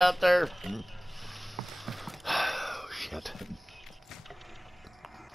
out there. Oh, shit.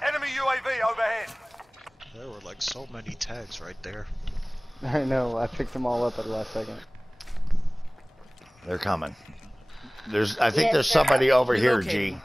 Enemy UAV overhead. There were like so many tags right there. I know, I picked them all up at the last second. They're coming. There's, I think Yes, there's sir. somebody over here, G.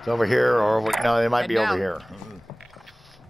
It's over here, or over, no, they might Head be down. over here.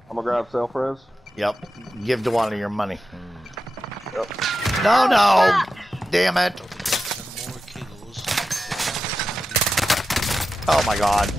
I'm gonna grab self res. Yep. Give Dewana your money. Yep. No, no! Damn it! Ten more kills. Oh my god.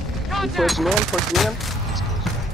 You push him in, push him in.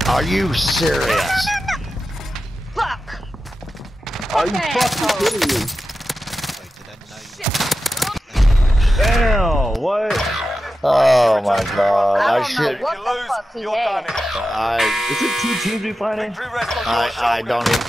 Are you serious? Fuck! Are you Okay. fucking kidding me? Like, did I not Damn, what? Oh my god. I I don't know should. you lose, you're had. done. I. Is it two teams we're fighting? Victory rests on I. I shoulders. don't even.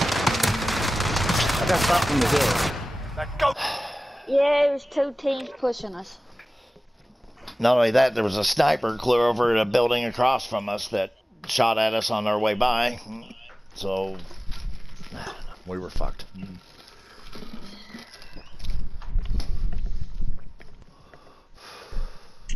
I got stopped from the hill. Now go. Yeah, there's two teams pushing us. Not only that, there was a sniper clear over a building across from us that shot at us on our way by. So. We were fucked.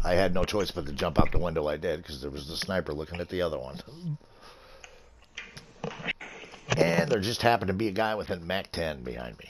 I had no choice but to jump out the window. I did because there was the sniper looking at the other one. And there just happened to be a guy with a Mac 10 behind me.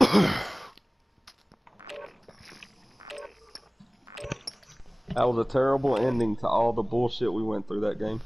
That was a terrible ending to all the bullshit we went through that game.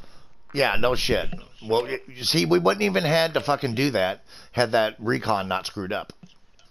Yeah, no shit. Well, you see, we wouldn't even had to fucking do that had that recon not screwed up.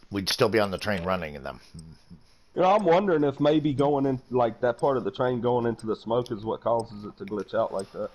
We'd still be on the train running in them. You know, I'm wondering if maybe going in like that part of the train going into the smoke is what causes it to glitch out like that.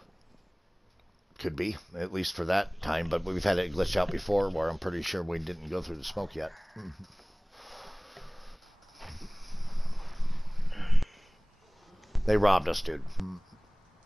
Could be, at least for that time, but we've had it glitch out before where I'm pretty sure we didn't go through the smoke yet. They robbed us, dude.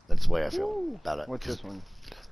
That's the way I feel about it. What's this one?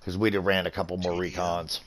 Because we'd have ran a couple more recons.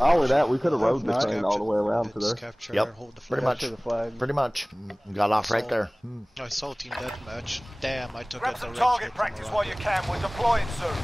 All of that, we could have rode the That's train all the way around to It's there. capture, Yep, hold the pretty much. The flag. Pretty much. Got off right there. I saw team deathmatch. Damn, I took Grab it some target practice while you can. We're deploying soon.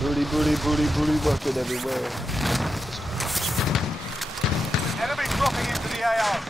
Booty, booty, booty, booty bucket everywhere. Enemy dropping into the AO.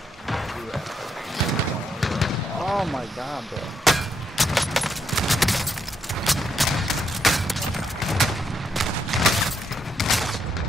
Oh my god, bro.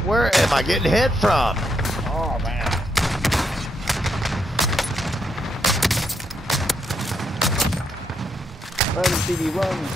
Where am I getting hit from? Oh man. Run, CD, run.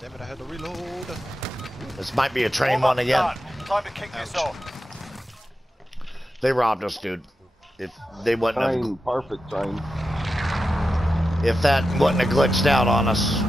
Damn it, I had to reload. This might be a train oh Warm one up's again. done. Time to kick this off. They robbed us, dude. If they wouldn't have, Train, perfect train. if that wouldn't have glitched out on us,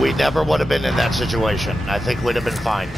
we never would have been in that situation. I think we'd have been fine.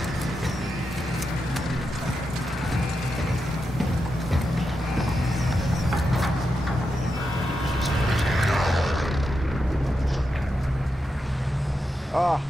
Ah,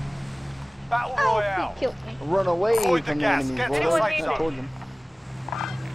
Battle Oh, he killed me. run away Avoid the from the gas. enemies. Get boy. to the Anyone safe need zone. Towards them.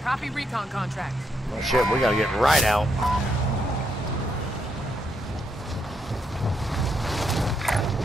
Copy recon contract. Oh shit, we gotta get right out.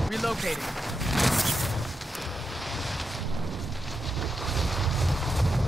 Relocating.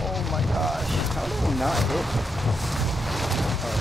Oh my gosh. How do we not hit? Oh.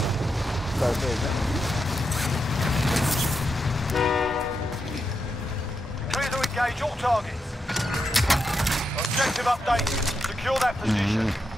Sorry, sorry, sorry. Clear to engage all targets. Objective updated. Secure that position. Mm-hmm.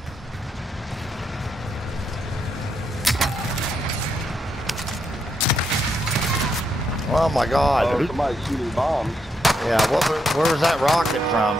Oh my Oh, god. somebody shooting bombs. Yeah, what, where was that rocket from?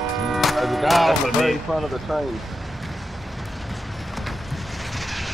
There's a guy on the very front of the train.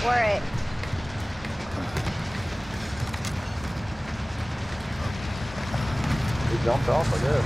Where it? He jumped off, I guess.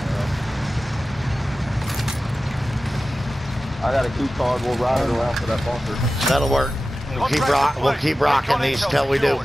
I got a key card. We'll ride it around for that bunker. That'll work. We'll keep rock. We'll keep rocking these till we do.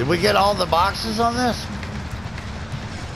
Did we get all the boxes on this?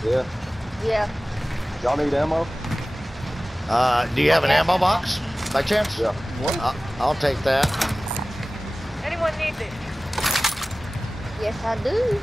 Yeah. Yeah. Y'all need ammo? Uh, do you have an ammo box by chance? Yeah. What? I'll, I'll take that. Anyone need it? Yes, I do.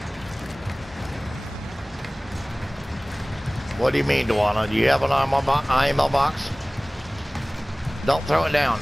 What do you mean, Duana? Do you have an ammo, bo ammo box? Don't throw it down.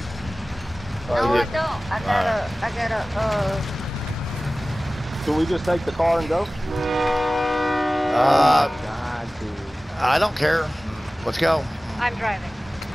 No, I don't. I got right. a, I got a, uh, can we just take the car and go? Uh, God, dude. I don't care. Let's go. I'm driving.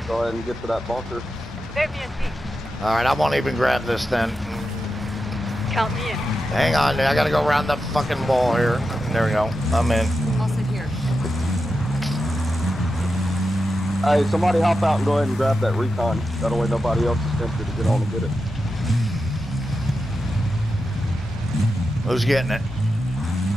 Go ahead and get to that bunker. Save me a seat. All right, I won't even grab this then. Count me in. Hang on, I gotta go around the fucking wall here. There we go. I'm in. I'll sit here. Hey, somebody hop out and go ahead and grab that recon. That way nobody else is tempted to get on and get it. Who's getting it?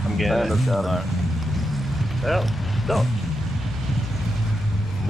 I'm getting Banner's it. got All it. right. Oh, no.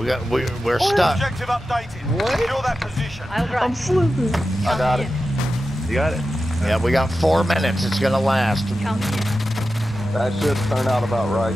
We got we we're stuck. Objective updated. Secure that position. I'll drive. I'm sleeping. I got it. You got it. Yeah, we got four minutes. It's gonna last. Count me in. That should turn out about right.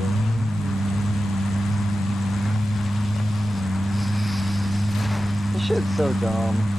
This shit's so dumb.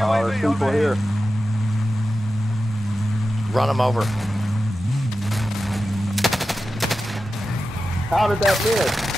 Oh, there's people overhead. here. Run them over. How did that miss?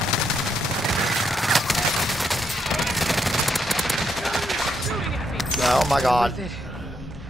Shooting at me. Oh my God.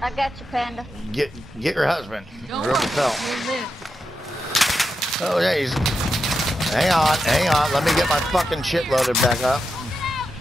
I got you, Panda. Get get your husband. Don't Wherever worry. he fell. You'll live. Oh yeah, he's. Hang on, hang on. Let me get my fucking shit loaded back up.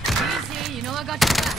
Easy. You know I got your back.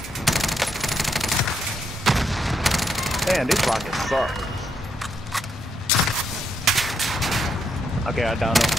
Man, these rockets suck. Okay, I downed him.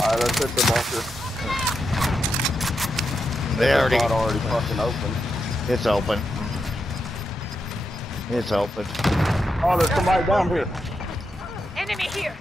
Alright, let's hit the bunker. They already. Spot already fucking open. It's open. It's open. Oh, there's somebody down here. Enemy here.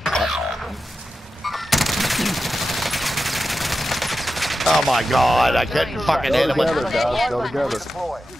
Oh my God! I couldn't fucking hit Go him with. together, guys. Go together.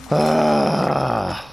Ah.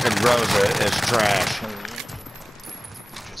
Fucking Rosa is trash.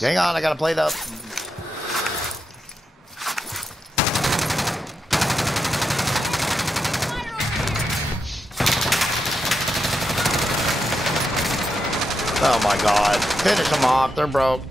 Hang on, I gotta plate up. Oh my god. Finish them off, they're broke.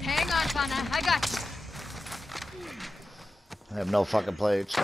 Hang on, Pana. I got you. I have no fucking plates.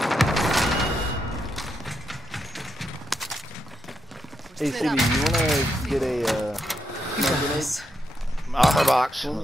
Hey, Split CD, you wanna get a, uh, grenade? Armor box. Hell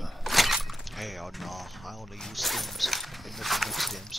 no, I only use stims. Ain't nothing but stims.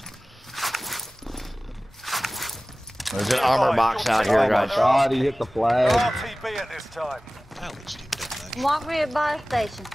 There's an armor box out here, Oh my guys. god, he hit the flag. RTB at this time. I only steam that. Walk me to buy a station.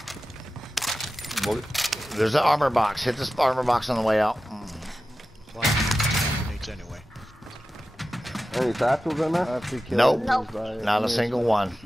Well, There's an armor box. Hit this armor box on the way out. Any satchels in there? After you kill Nope. Nope. just buy it. Not a single one.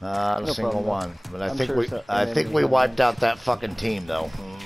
Not a No single problem. one. But I I'm think sure we, so- I think we we wiped out that fucking team though. Well,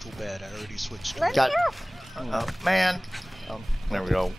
too bad, I already switched. Let's Got- go. Oh man. Um, There we go.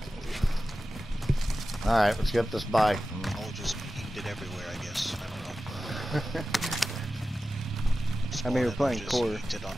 All right, let's get this by. I'll just eat it everywhere, I guess. I don't know. I mean, we're playing and core. just eat it on-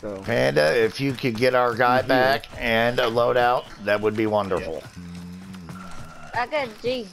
So, Panda, if you could get our guy mm-hmm. back and a loadout, that would be wonderful. I got G.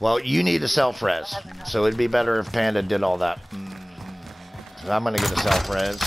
Well, you need a self res, so it'd be better if Panda did all that. So I'm gonna get a self res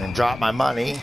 and drop my money.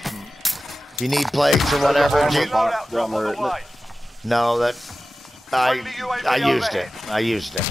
If you need plates or whatever, Armor G- box Loadout drop down on there, the isn't it? way. no, that I I used it. I used it.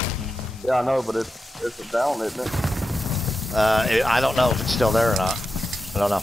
Yeah, I know, but it's it's a down, isn't it? Uh, it- I don't know if it's still there or not. I don't know.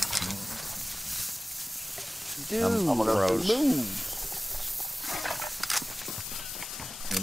dude, I'm- I'm gonna move. rose.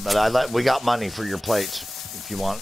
But I let we got money for your plates if you want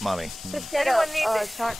money. Just get Anyone a, need uh, this? shark.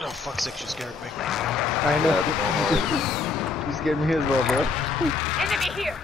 Oh, fuck, sake, you scared me. I know. you scared me as well, bro. Enemy here.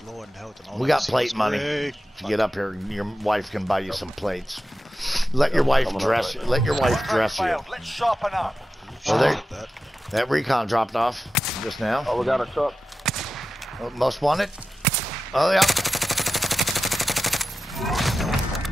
I was low health and all We I got plate money. gray. If you get up here, your wife can buy you some plates. Let your wife dress. right Let your wife dress you. Let's sharpen up. Well, there- Shit like that. That recon dropped off just now. Oh, we got a truck. Oh, Most wanted. Oh yeah.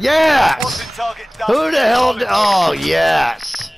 Yes. What's in target done? Who the hell? d- Oh yes.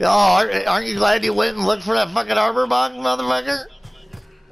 Oh, aren't aren't you glad you went and looked for that fucking armor box, motherfucker?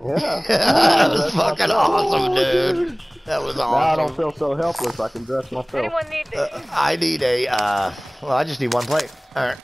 Yeah. that was fucking awesome, dude. That was awesome. Now I don't feel so helpless. I can dress myself. Anyone need this? Uh, I need a. Uh, well, I just need one plate. All right,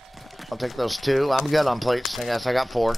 I'll take those two. I'm good on plates. I guess I got four.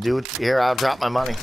Do it here. I'll drop my money.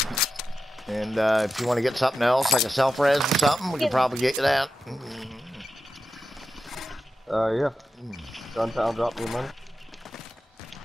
And uh, if you want to get something else, like a self res or something, we can probably get you that. Uh, yeah. Guntown drop me money.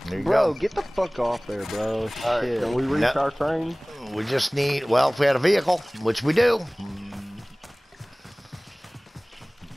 There you Bro, go. get the fuck off there, bro. All right, Shit. can we reach No. our train? We just need. Well, if we had a vehicle, which we do.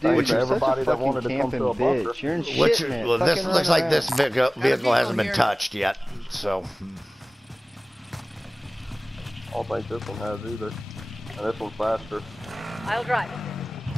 Dude, Thanks to you're such everybody that wanted to come to a bunker. bitch. You're in shit, Which man. well, this looks run like this vehicle, vehicle hasn't been here. touched yet. So I don't think this one has either. And this one's faster. I'll drive.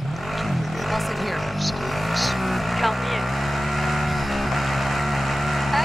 I'll sit here. Count me in.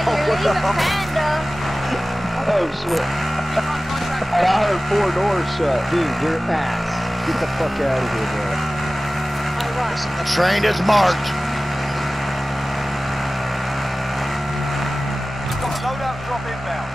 Hey, you're Panda. Oh shit! Recon I heard four doors shut. Dude, you're ass. Get the fuck out of here, bro. I'll run. train is marked. Loadout drop inbound.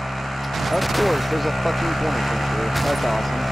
Of course, there's a fucking corner control. That's awesome.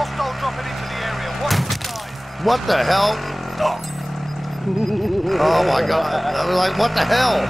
Hostile dropping into the area. Watch the skies. What the hell? Oh. Oh my god! I was like, what the hell?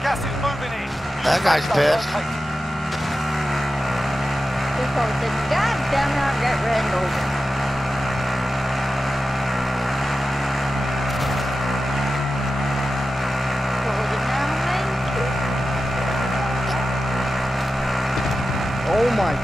Gas is moving in. That guy's pissed. Located. People said, God I got ran over. Pulled it down, man. Oh my.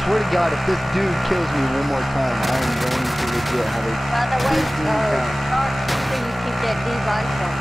Swear to God, if this dude kills me one more time, I am going to legit have a. By the way, Please, uh, please, start so you keep that device on.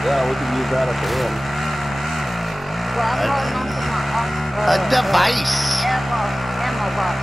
Yeah, we can use that at the end. Well, I'm holding on to my arm. A device. Ammo, ammo box.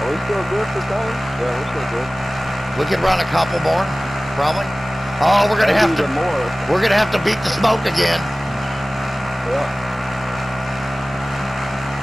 Are we still good for time? Yeah, we're still good. We could run a couple more, probably. Oh, we're gonna have to. even more. We're gonna have to beat the smoke again. Yeah.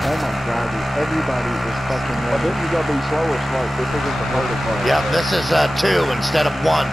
Oh my God. Everybody is fucking But this running. is gonna be slower smoke. This isn't the murder part. Yeah, this is uh, two instead of one.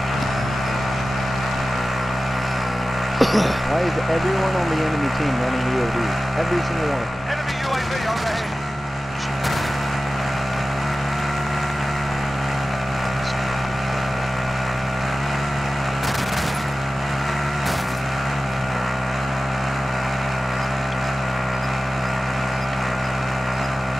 Why is everyone on the enemy team running EOD? Every single one of them. Enemy UAV overhead.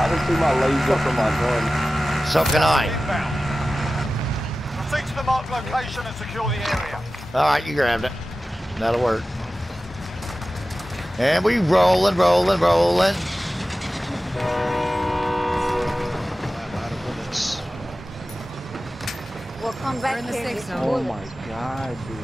I can see my laser from my gun. So can I. Inbound. Proceed to the marked location and secure the area. All right, you grabbed it. That'll work. And we rolling, rolling, rolling. I'm out. We'll come back in the here and safe zone. Oh my God, dude.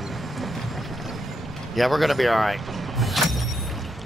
Yeah, we're gonna be all right.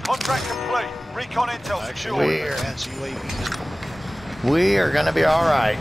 Contract complete. Recon intel secure. secured. Weird. We are gonna be all right.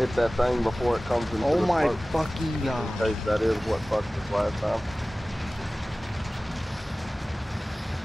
To hit that thing before it comes into Oh the my smoke. fucking In case that is what fucked us last time.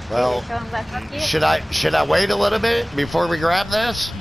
Well, Come back up here. should I should I wait a little bit before we grab this?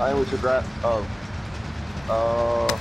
I think we should grab. Oh. Uh.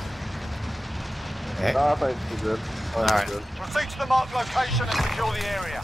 Eh, No, I think we're good. I think All we're right. good. Proceed to the marked location and secure the area.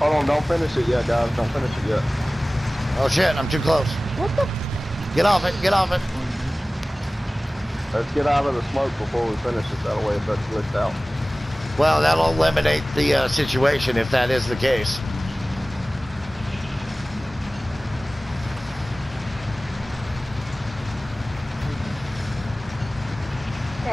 Hold on, don't finish it yet, guys. Don't finish it yet. Oh shit, I'm too close. What the? Get off it, get off it. Let's get out of the smoke before we finish it. That way it doesn't glitch out. Well, that'll eliminate the uh, situation if that is the case.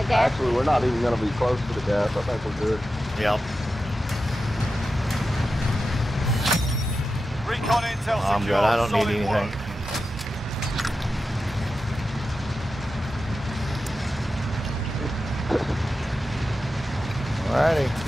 Gas. Actually, we're not even going to be close to the gas. I think we're good. Yep. Recon Recon intel I'm good. I don't need anything. work. Alrighty.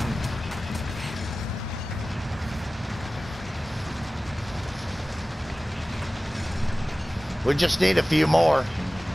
We just need a few more.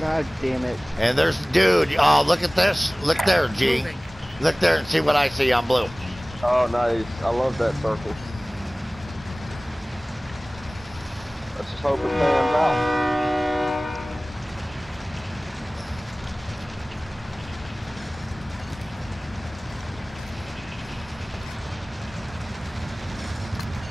God damn it. And there's, dude, oh, look at this. Look there, G. Look there and see what I see on blue. Oh, nice. I love that circle. Let's just hope it pans out.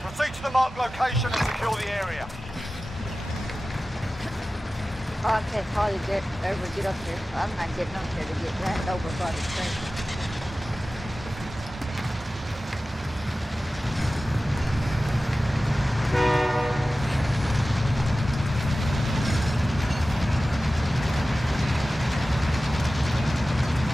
Proceed to the marked location and secure the area. Oh, I can't hardly get ever get up there. I'm not getting up there to get ran over by the train.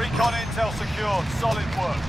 Recon intel secured. Solid work.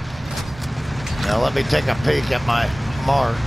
Now let me take a peek at my mark.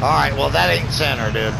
Alright, well that ain't center, dude.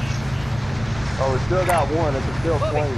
Oh, we still got one. It's still flames.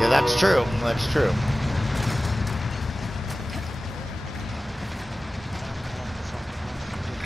Yeah, that's true. That's true.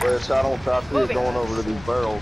But I don't try to going over to these barrels.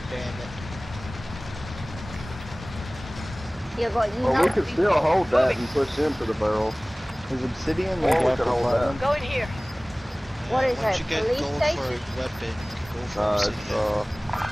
Yeah, but you Well, we could still hold that and push into the barrel. Is obsidian Or like we after could hold platinum? Go in here. What is Once that, you get police gold station? for a weapon, you go for Uh, obsidian. it's, uh,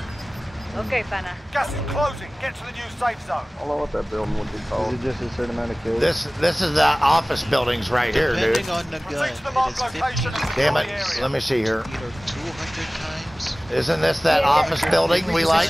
Okay, Fana. Gas is closing. Get to the new safe zone. I don't know what that building would be called. Is it just a certain amount of kills? This this is the office buildings right here, dude. Depending on the gun, Proceed to the it marked is 15 Damn it. area. Let me see here. either 200 times. Isn't this that Yeah. office building we like?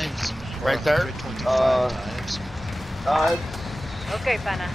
Right there? Uh, times. Uh, Okay, Fana.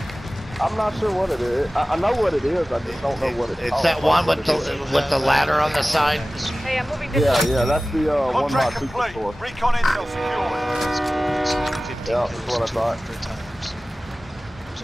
I'm not sure what it is. I, I know what it is. I just don't know what it's It's called. that one with the with the ladder on the side. Hey, I'm moving Yeah, way. yeah, that's the uh, one by Contract complete. Superstore. Recon intel secured. It's it's 15 Yeah, that's what I thought. 200 times.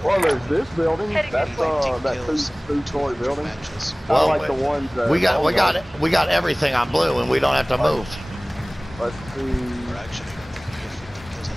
Well, there's this building. That's this way. uh, that two two story 200 building. matches. I Well, like the ones that We got we got it. We got everything on blue, and we don't have to move. Let's see. Or actually,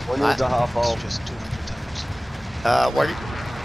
We doesn't need to hop it's off. just 200 times. Uh, where?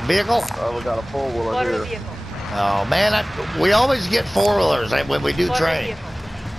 Vehicle? Uh, we got a four wheeler Water here. vehicle. Oh man, I, we always get four wheelers when we do Water train. vehicle.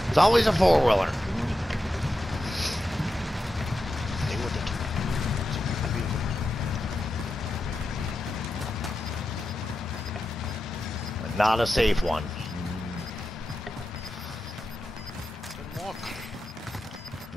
It's always a four wheeler. They would have Not a safe one. Walk.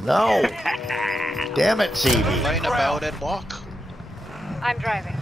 No. Damn it, CB. Complain about it, walk. I'm driving.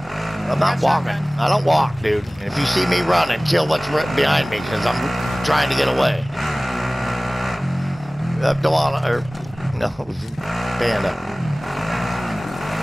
I'm not walking. I don't walk, dude. And if you see me running, kill what's right behind me because I'm trying to get away. Uh, Dewana, or no, Panda.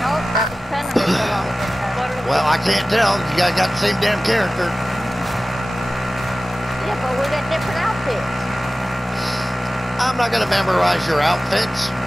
No, that was Panda that fell off that Water time. Well, I can't tell. You guys got the same damn character. Yeah, but we got different outfits. I'm not gonna memorize your outfits.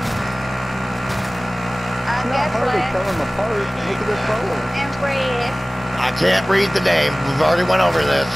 I not guess hard to tell them apart. Look at this color. and red. I can't read the name. We've already went over this.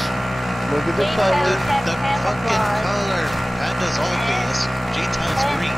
Look at the These color. The, have the fucking camouflage. color. Panda's obvious. G-Town's green.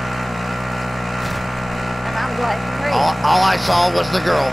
And I'm black and. All, all I saw was the girl.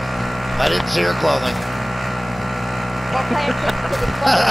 I didn't see her clothing. Well, pay to the clothes.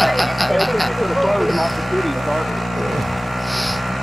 Hey, it's just for the clothes, not the kitty.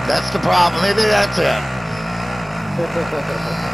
That's the problem. Maybe that's it.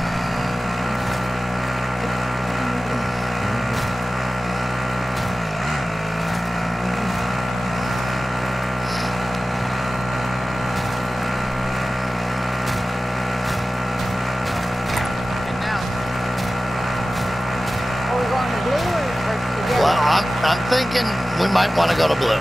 Are we going to blue or, or together? Well, I'm, I'm thinking we might want to go to blue.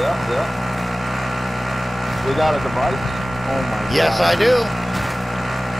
Yeah, yeah. We got a device? Oh my god. Yes, god. I do.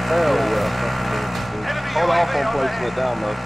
Hell Yeah, yeah. fucking dude. Enemy Hold off UAV on placing overhead. it down though.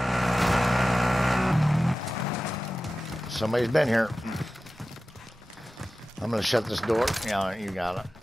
Somebody's been here. I'm gonna shut this door. Yeah, you got it.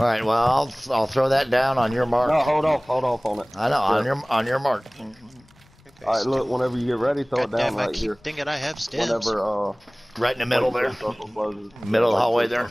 All right. Well, I'll I'll throw that down on your mark. No, hold off, hold off on it. I know on your on your mark. All right, look. Whenever you get ready, throw it down damn, I right keep here. thinking I have stims. Whenever uh, Right in the middle there. Middle of the hallway there.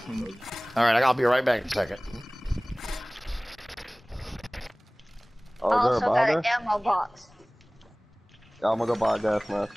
All right, I'll be right back in a second. Oh, I is there also a buy got there? an ammo box. Yeah, I'm gonna go buy a gas mask.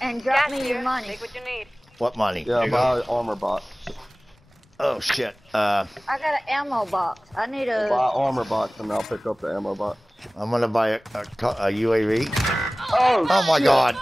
And drop Gas me here. your money. Take what you need. What money? Yeah, buy armor box. Oh shit. Uh, I got an ammo box. I need Buy a. armor box and I'll pick up the ammo box. I'm gonna buy a, a, a UAV. Oh, Oh my god.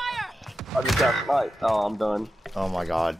I just got sniped. Oh, I'm done. Oh my god.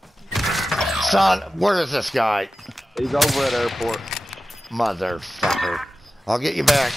Son, where is this guy? He's over at airport. Motherfucker. I'll get you back.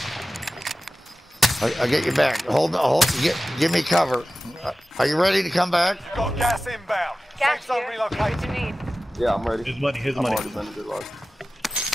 I- I'll get you back. Hold on. Hold. Get, give me cover. Uh, Are you ready to come back? Got gas inbound. Gas Safe zone here. What you need. Yeah, I'm ready. His money, his I've money. already been good luck.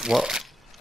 Well,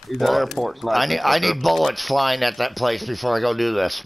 He's at Well, airport sniping. I need I need bullets flying at that place before I go do this.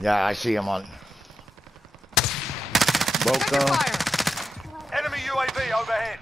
Yeah, I see him on. Taking Boca. fire. Enemy UAV overhead.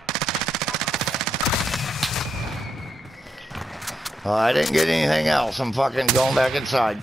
Uh, I didn't get anything else. I'm fucking going back inside.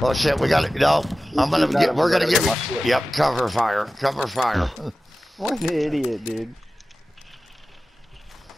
Oh shit, we got it. No, I'm gonna get. We're gonna gotta give. get. Yep, cover fire. Cover fire. What an idiot, dude.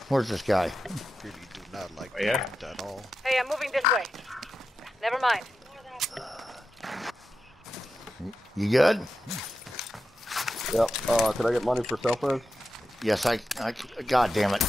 Where's this guy? Really do not like Oh, yeah? at all. Hey, I'm moving this way. Never mind. You good? Yep. Uh, could I get money for cell res? Yes, I. I. God damn it.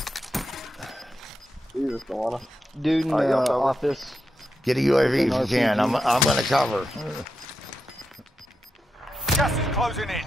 Jesus, Delana. Dude in Alright, the y'all cover. office. Get a UAV if you can. I'm. I'm gonna cover. Gas is closing in.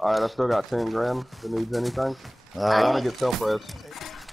All right, I still got 10 grand. If it needs anything, I Uh, want to get self res.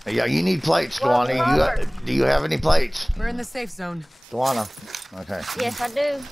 yeah, you need plates, Dwana. You got, do you have any plates, We're in the safe zone. Dwana? Okay. Yes, I do.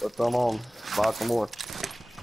Put some on. Buy some more.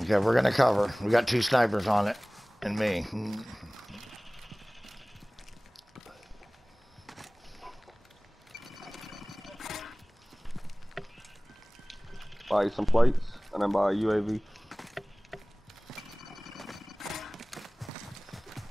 Okay, we're gonna cover. We got two snipers on it, and me. Buy you some plates, and then buy a UAV.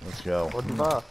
Let's go. What'd you buy?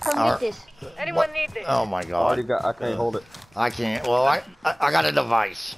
Come Alright. get this. Anyone What? need this? Oh my I already god. got. I can't uh, hold it. I can't. Well, I, I I got a device.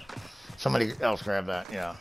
Somebody else grab that. Yeah.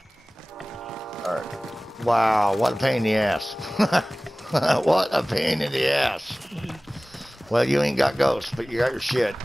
All right. Wow, what a pain in the ass. what a pain in the ass. Well, you ain't got ghosts, but you got your shit.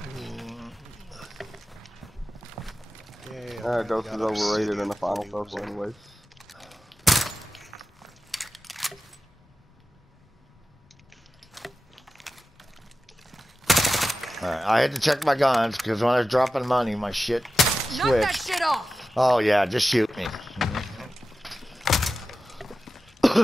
Uh, Ghost is got overrated city in the final before he circle, anyways. Alright, I had to check my guns because when I was dropping money, my shit Knock that shit off. Oh yeah, just shoot me. Enemy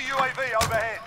UAV overhead.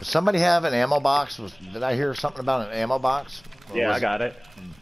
Does somebody have an ammo box? Was, did I hear something about an ammo box? Or Yeah, I got it.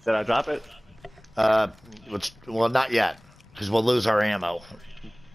Did I drop it? Uh, which, well, not yet, because we'll lose our ammo.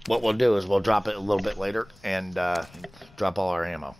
What we'll do is we'll drop it a little bit later and uh, drop all our ammo.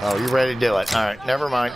Oh, you ready to do it? All right, never mind.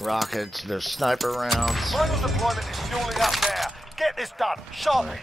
Rockets, there's sniper rounds. Final deployment is fueling up there. Get this done. Sharpish.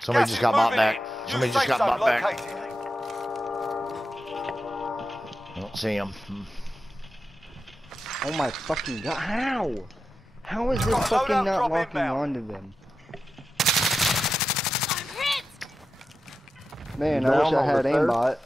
Somebody Gas just got bought back. Somebody just got zone bought back. Don't see him. Oh my fucking god. How? How is this Got a fucking loadout not drop locking onto them? Man, You I wish down I had the third? aimbot.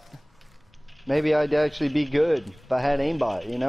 Maybe I'd actually be good if I had aimbot, you know?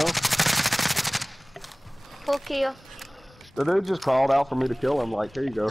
Full kill. The dude just crawled out for me to kill him. Like, here you go.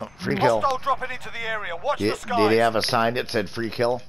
Oh, free kill. Hostile dropping into the area. Watch Did, the skies. did he have a sign that said free kill?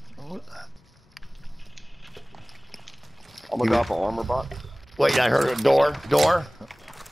I'm gonna drop an armor box. Wait, I heard a door. Door.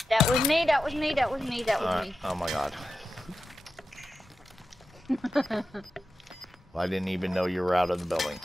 That was me. That was me. That was me. That was All right. me. Oh my god. I didn't even know you were out of the building.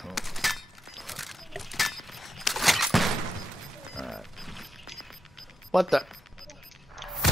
Alright. What the?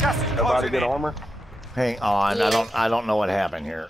Gas is Everybody closing get armor? Hang on. I don't. I don't know what happened here.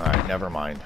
All right. Never mind.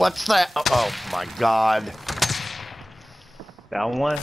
What's that? Oh, oh my god. Down one.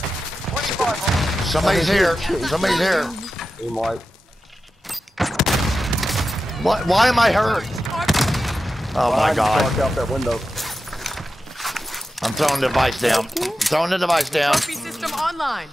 Somebody's here. Somebody's here. Team white. What? Why am I hurt? Oh my god. Out that window. I'm throwing the device down. I'm throwing the device down. Trophy system online.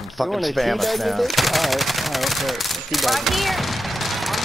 I'm fucking spam us now. Alright, alright, alright. Right here. On.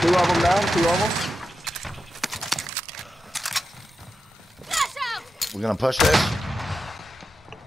Two of them down, two of them. We're gonna push this.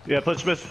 Yeah, push this.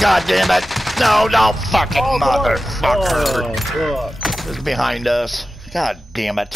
God damn it! No, no, fucking Oh, come motherfucker! Oh, fuck. It's behind us. God damn it!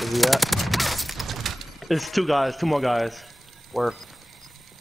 Where's he at? It's two guys, two more guys. Where?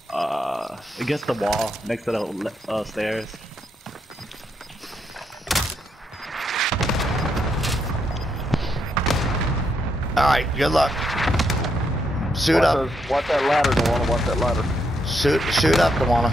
Uh, against the wall, next to the uh, stairs. All right, good luck. Suit watch up. Those, watch that ladder, don't watch that ladder. Suit, shoot up, Dewana.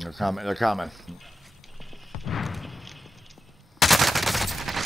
They're coming. They're coming.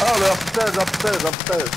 Oh, they're upstairs, upstairs, upstairs.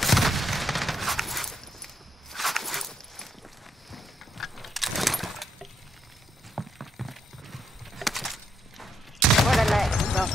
Where the let go?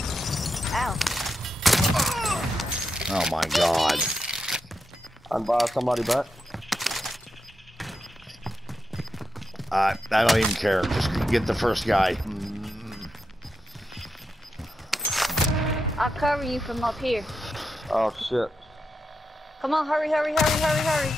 Ow. Oh my God. Unbuy somebody back. I I don't even care. Just get the first guy. I'll cover you from up here. Oh shit. Come on, hurry, hurry, hurry, hurry, hurry.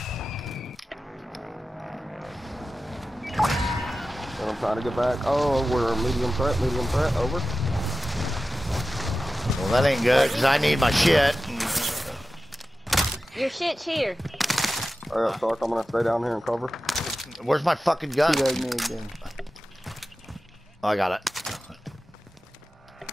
And I'm trying to get back. Oh, we're medium threat, medium threat, over. Well, that ain't good because I need my shit. Your shit's here. Alright, Stark, I'm gonna stay down here and cover. Where's my fucking gun? Teabag me again. Oh, I got it.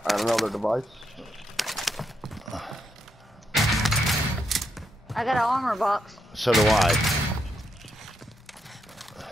I got another device. I got an armor box. So do I.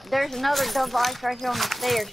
There's another device right here on the stairs.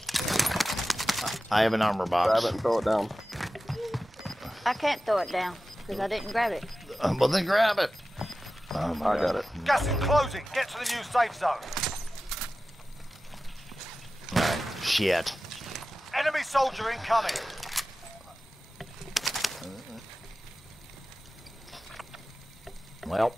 I have an armor box. Grab it and throw it down. I can't throw it down because I didn't grab it. Well, then grab it. My I got it. Gas is closing. Get to the new safe zone. All right. Shit. Enemy soldier incoming. Well,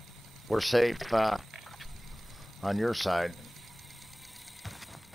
we're safe uh, on your side.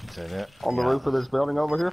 Is that it? On the Yeah. roof of this building over here.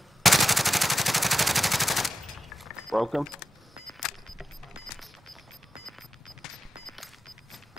Broken.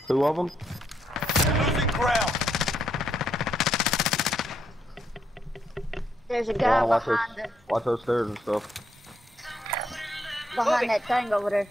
Two of them. You're losing ground. There's a guy watch those, behind the, watch those stairs and stuff. behind that thing over there.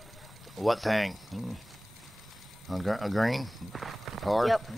What thing? Hmm. A, gr- a green car? Yep.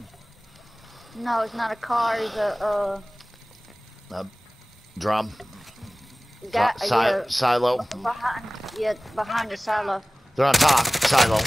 No, it's not a car. It's a Drum? uh, guy. Si- yeah, silo? behind. Yeah, behind the silo. They're on top. Silo.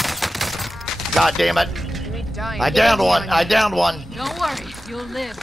God damn it. Enemy dying. I downed one. I downed one. Don't worry, you'll live.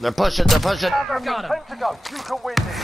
They're pushing. They're pushing. Got him. Ten. You can win this.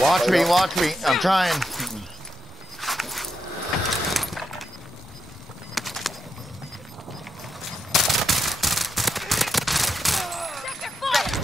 Watch me. Watch me. I'm trying.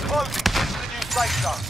Closing. Get to the new safe zone.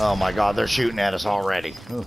Oh my God. They're shooting at us already. Ooh.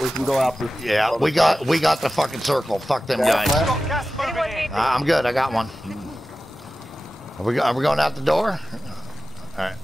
We can go out this. Yeah, we got we got the fucking circle. Fuck them Yeah, guys. man. Got gas moving in. I- I'm good. I got one. Are we, are we going out the door? All right.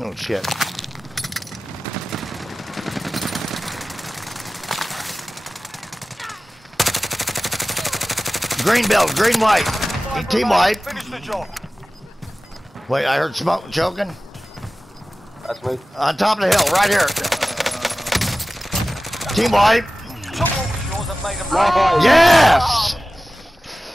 Oh, shit. Green belt, green white. Team white. Finish the job. Wait, I heard smoke choking. That's me. On top of the hill, right here. Team white. Took what was yours and made them Oh, Yes!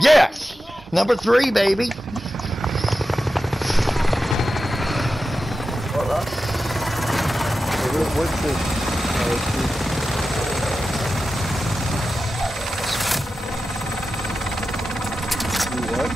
Yes! Number three, baby. What- What's this? Let's see. You what?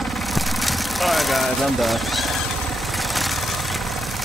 Alright guys, I'm done.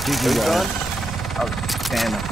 GG Who's guys. done? Oh, damn it.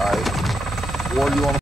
Alright. War, you want to